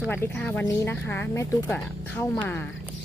สวัสดีค่ะวันนี้นะคะ แม่ตุ๊กเข้ามา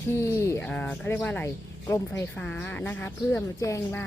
ที่เขาเรียกว่าอะไรกรมไฟฟ้านะคะ เพื่อมาแจ้งว่า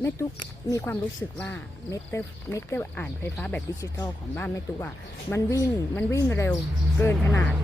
แม่ตุ๊กมีความรู้สึกว่าเมเตอร์เมเตอร์อ่านไฟฟ้าแบบดิจิทัลของบ้านแม่ตุ๊กอะมันวิ่งมันวิ่งเร็วเกินขนาด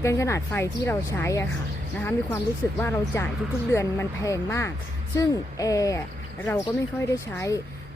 เกินขนาดไฟที่เราใช้อะค่ะนะคะมีความรู้สึกว่าเราจ่ายทุกๆเดือนมันแพงมาก ซึ่งแอร์เราก็ไม่ค่อยได้ใช้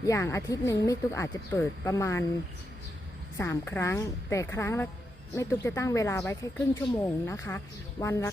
อย่างอาทิตย์หนึ่งแม่ตุ๊กอาจจะเปิดประมาณสามครั้ง แต่ครั้งละ แม่ตุ๊กจะตั้งเวลาไว้แค่ครึ่งชั่วโมงนะคะ วันละ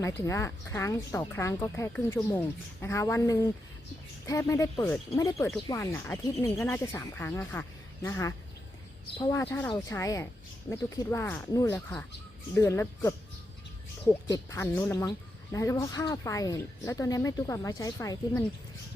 หมายถึงว่าครั้งต่อครั้งก็แค่ครึ่งชั่วโมงนะคะ วันหนึ่งแทบไม่ได้เปิดไม่ได้เปิดทุกวันอะอาทิตย์หนึ่งก็น่าจะสามครั้งอะค่ะนะคะ เพราะว่าถ้าเราใช้อะแม่ตุ๊กคิดว่านู่นแหละค่ะ เดือนละเกือบหกเจ็ดพันนู่นละมั้งนะเฉพาะค่าไฟ แล้วตอนนี้แม่ตุ๊กกลับมาใช้ไฟที่มัน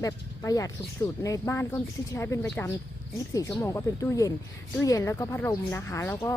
แบบประหยัดสุดๆ ในบ้านก็ที่ใช้เป็นประจำ24 ชั่วโมงก็เป็นตู้เย็น ตู้เย็นแล้วก็พัดลมนะคะ แล้วก็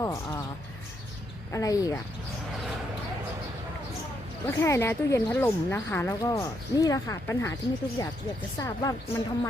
อะไรอีกอะก็แค่เนี้ยตู้เย็นพัดลมนะคะ แล้วก็นี่แหละค่ะ ปัญหาที่ไม่ทุกอยากอยากจะทราบว่ามันทำไม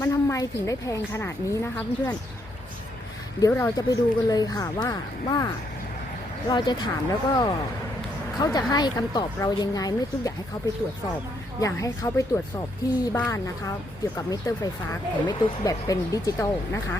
มันทำไมถึงได้แพงขนาดนี้นะคะเพื่อนๆเดี๋ยวเราจะไปดูกันเลยค่ะว่าว่าเราจะถามแล้วก็เขาจะให้คำตอบเรายังไง ไม่ทุกอยากให้เขาไปตรวจสอบ อยากให้เขาไปตรวจสอบที่บ้านนะคะ เกี่ยวกับมิเตอร์ไฟฟ้าของไม่ตุ๊กแบบเป็นดิจิตอลนะคะ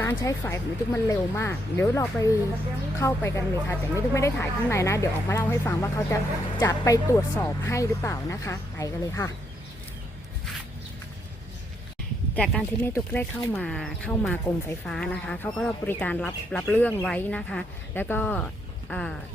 การใช้ไฟของมิตุ๊กมันเร็วมาก เดี๋ยวเราไปเข้าไปกันเลยค่ะ แต่มิตุ๊กไม่ได้ถ่ายข้างในนะ เดี๋ยวออกมาเล่าให้ฟังว่าเขาจะจะไปตรวจสอบให้หรือเปล่านะคะ ไปกันเลยค่ะ จากการที่แม่ตุ๊กได้เข้ามาเข้ามากรมไฟฟ้านะคะเขาก็รับบริการรับรับเรื่องไว้นะคะ แล้วก็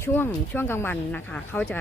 ช่วงช่วงกลางวันนะคะเขาจะ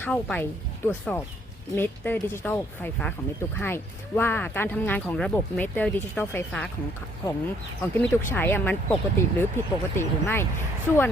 เข้าไปตรวจสอบ เมเตอร์ดิจิตอลไฟฟ้าของเมตุกให้ ว่าการทำงานของระบบเมเตอร์ดิจิตอลไฟฟ้าของของของที่เมตุกใช้อะมันปกติหรือผิดปกติหรือไม่ ส่วน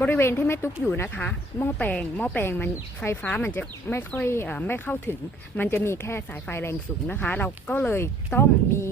บริเวณที่แม่ตุ๊กอยู่นะคะหม้อแปลงหม้อแปลงมันไฟฟ้ามันจะไม่ค่อยเออไม่เข้าถึง มันจะมีแค่สายไฟแรงสูงนะคะ เราก็เลยต้องมี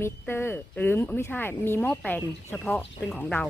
มิเตอร์ หรือไม่ใช่มีหม้อแปลงเฉพาะเป็นของเรา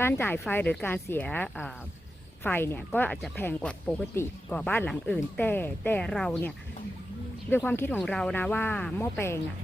การจ่ายไฟหรือการเสียเอ่อ ไฟเนี่ยก็อาจจะแพงกว่าปกติกว่าบ้านหลังอื่น แต่แต่เราเนี่ยด้วยความคิดของเรานะว่าหม้อแปลงอะ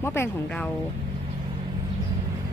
หม้อแปลงของเรา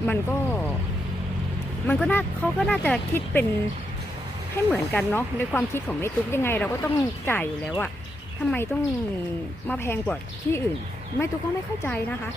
มันก็ มันก็น่าเขาก็น่าจะคิดเป็นให้เหมือนกันเนาะในความคิดของแม่ตุ๊กยังไง เราก็ต้องจ่ายอยู่แล้วอะทำไมต้องมาแพงกว่าที่อื่นแม่ตุ๊กก็ไม่เข้าใจนะคะ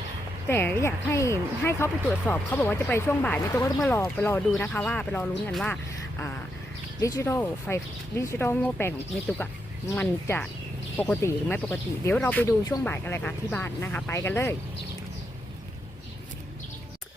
แต่อยากให้ให้เขาไปตรวจสอบเขาบอกว่าจะไปช่วงบ่ายแม่ตุ๊กก็ต้องมารอไปรอดูนะคะ ว่าไปรอลุ้นกันว่า ดิจิทัลไฟดิจิทัลโม่แปลงของแม่ตุ๊กอะมันจะปกติหรือไม่ปกติ เดี๋ยวเราไปดูช่วงบ่ายกันเลยค่ะที่บ้านนะคะ ไปกันเลย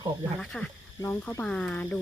ขอบมายักษ์แล้วค่ะ น้องเข้ามาดู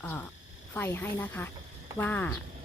เอ่อไฟให้นะคะ ว่า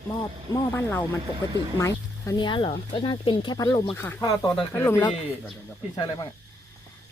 หม้อหม้อบ้านเรามันปกติไหมตอนนี้เหรอ ก็น่าจะเป็นแค่พัดลมอะค่ะ ถ้าตอนกลางคืพันดลมแล้วพี่พี่ใช้อะไรบ้างอะ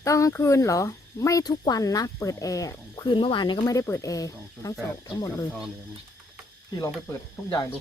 ตอนกลางคืนเหรอ ไม่ทุกวันนะ เปิดแอร์ คืนเมื่อวานนี้ก็ไม่ได้เปิดแอร์ทั้งสองทั้งหมดเลย พี่ลองไปเปิดทุกอย่างดู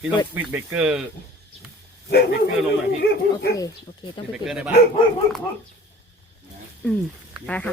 พี่ต้องปิดเบรกเกอร์เบรกเกอร์ลงหน่อยพี่โอเค โอเค ต้องปิไปดเบรกปิดเกอร์ในบ้านอืม ไปค่ะ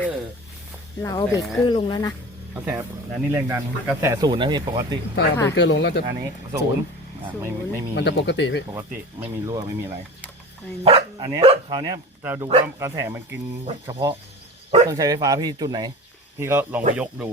เราเอาเบรกเกอร์ลงแล้วนะ กระแสอันนี้แรงดันกระแสศูนย์นะพี่ปกติถ้าค่ะเบรกเกอร์ลงแล้วจะ อันนี้ศูนย์อะไม่มีไม่มีมันจะปกติพี่ ปกติไม่มีรั่วไม่มีอะไร อันเนี้ยคราวเนี้ยจะดูว่ากระแสมันกินเฉพาะเครื่องใช้ไฟฟ้าพี่จุดไหน พี่ก็ลองไปยกดู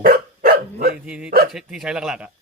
ที่ที่ที่ที่ที่ใช้หลักๆอะที่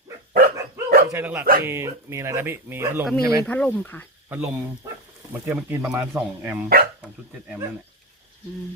ใช้หลักๆมีมีอะไรนะพี่มีพัดลมก็มีใช่ไหมพัดลมค่ะ พัดลมเมื่อกี้มันกินประมาณสองแอมป์สองจุดเจ็ดแอมป์นั่นแหละอืม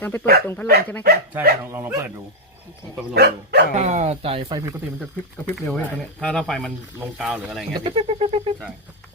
ต้องไปเปิดตรงพัดลมใช่ไหมคะใช่ลองลองลองเปิดดูโอเคลองเปิดพัดลมดูถ้าจ่ายไฟผิดปกติมันจะพริบกระพริบเร็วพี่ตัวเนี้ยถ้าถ้าไฟมันลงกาวหรืออะไรเงี้ยพี่ใช่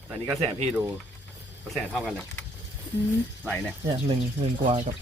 แต่นี่กระแสพี่ดูกระแสเท่ากันเลยอืมไหลเนี่ยเนี่ยหนึ่งหนึ่งกว่ากับ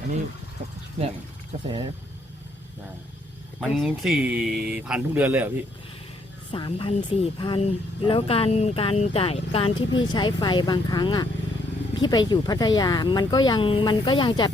อันนี้กับเนี่ย กระแสใช่มันสี่พันทุกเดือนเลยเหรอพี่สามพันสี่พันแล้วการการจ่ายการที่พี่ใช้ไฟบางครั้งอะพี่ไปอยู่พัทยา มันก็ยังมันก็ยังจะ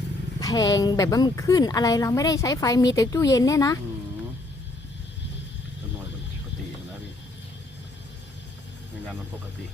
แพงแบบว่ามันขึ้นอะไรเราไม่ได้ใช้ไฟมีแต่ตู้เย็นเนี่ยนะอืมจำนวนมันปกติอยู่แล้วพี่ในงานมันปกติ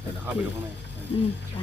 เดี๋ยวเราเข้าไปดูข้างในอืมไป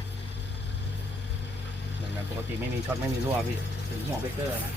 ในงานปกติไม่มีช็อตไม่มีรั่วพี่ถึงหัวเบรกเกอร์นะ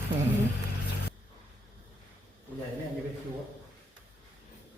ใหญ่เนี่ยมีเป็นคิว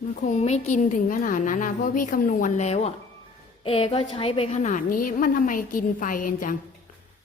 มันคงไม่กินถึงขนาดนั้นนะเพราะพี่คำนวณแล้วอะแอร์ก็ใช้ไปขนาดนี้มันทำไมกินไฟกันจัง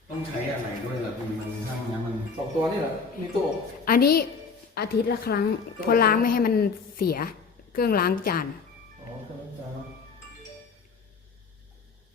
ต้องใช้อะไรด้วยล่ะพี่มันถ้าไม่งั้นมันสองตัวนี่เหรอนี่ตู้อบอันนี้อาทิตย์ละครั้งเพอล้างไม่ให้มันเสีย เครื่องล้างจานอ๋อเครื่องล้างจาน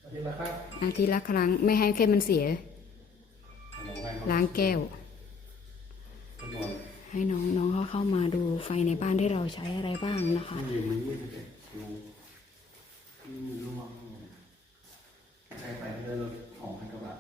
อาทิตย์ละครั้งอาทิตย์ละครั้งไม่ให้แค่มันเสีย ล้างแก้ว ให้น้องน้องเขาเข้ามาดูไฟในบ้านที่เราใช้อะไรบ้างนะคะมันยี่สิบเอ็ดรูที่ร่วงใช้ไปเรื่อยๆของพันกว่าบาท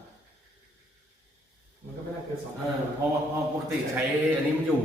มันก็ไม่ได้เกินสองเออเพราะว่าเพราะปกติใช้ อันนี้มันอยู่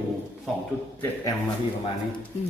2.7แอมป์มาพี่ประมาณนี้อื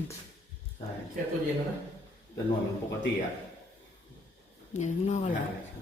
ใช่แค่ตัวเย็นนะแต่หน่วยมันปกติอะเดี๋ยวข้างนอกเหรอใช่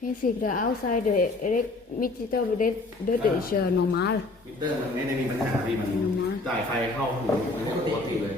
Basic the outside the elect digital the the the is uh, normal มิเตอร์มันไม่ได้มีปัญหาพี่มันอืมจ่ายไฟเข้าหูปกติเลย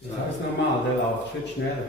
Das ist alles normal, der läuft viel schneller.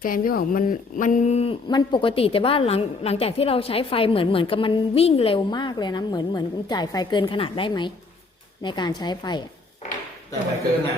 แฟนพี่บอกมันมันมันปกติแต่ว่าหลังหลังจากที่เราใช้ไฟเหมือนเหมือนกับมันวิ่งเร็วมากเลยนะเหมือนเหมือนจ่ายไฟเกินขนาดได้ไหมในการใช้ไฟอะแต่ไฟเกินอะ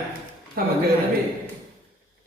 ถ้ามันเกินนะพี่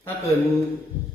ถ้าเกิน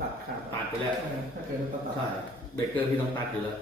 ตัดขาดตัดไปแล้วเออถ้าเกินตัดตัดใช่เบรกเกอร์พี่ต้องตัดอยู่แล้ว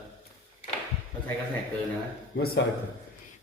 มันใช้กระแสเกินนะ Muss heute.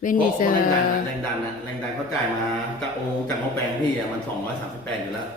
เวนเพดิราะเซเพอราะแรงดันร์อะแรงดันอะแรงดันเขาจ่ายมาจากโอจากหม้อแปลงพี่อะมัน238อยู่แล้ว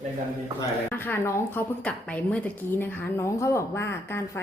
แรงดันดี ใช่เลยค่ะน้องเขาเพิ่งกลับไปเมื่อตะกี้นะคะ น้องเขาบอกว่าการไฟ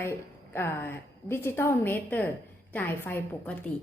ดิจิตอลเมเตอร์จ่ายไฟปกติ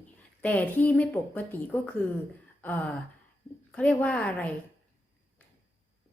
แต่ที่ไม่ปกติก็คือเอ่อเขาเรียกว่าอะไร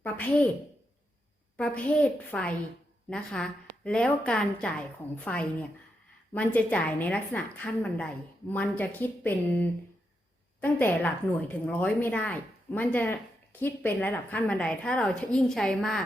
ประเภท ประเภทไฟนะคะ แล้วการจ่ายของไฟเนี่ย มันจะจ่ายในลักษณะขั้นบันได มันจะคิดเป็นตั้งแต่หลักหน่วยถึงร้อยไม่ได้ มันจะคิดเป็นระดับขั้นบันได ถ้าเรายิ่งใช้มาก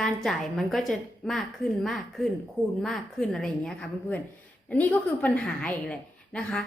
การจ่ายมันก็จะมากขึ้นมากขึ้น คูณมากขึ้นอะไรอย่างเงี้ยค่ะเพื่อนๆ อันนี้ก็คือปัญหาอีกแหละนะคะ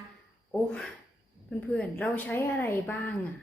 โอ้เพื่อนๆ เราใช้อะไรบ้างอะ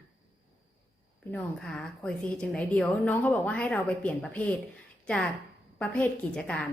พี่น้องคะคอยซีจังไหนเดี๋ยว น้องเขาบอกว่าให้เราไปเปลี่ยนประเภท จากประเภทกิจการ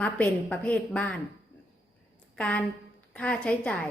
มาเป็นประเภทบ้าน การค่าใช้จ่าย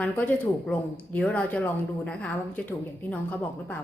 มันก็จะถูกลง เดี๋ยวเราจะลองดูนะคะว่ามันจะถูกอย่างที่น้องเขาบอกหรือเปล่า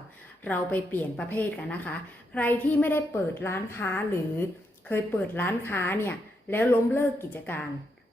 เราไปเปลี่ยนประเภทกันนะคะ ใครที่ไม่ได้เปิดร้านค้าหรือเคยเปิดร้านค้าเนี่ยแล้วล้มเลิกกิจการ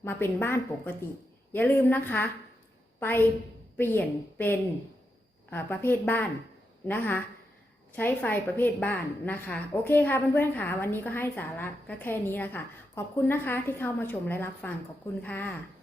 มาเป็นบ้านปกติ อย่าลืมนะคะ ไปเปลี่ยนเป็นประเภทบ้าน นะคะ ใช้ไฟประเภทบ้านนะคะ โอเคค่ะเพื่อนๆค่ะ วันนี้ก็ให้สาระก็แค่นี้แหละค่ะ ขอบคุณนะคะที่เข้ามาชมและรับฟังขอบคุณค่ะ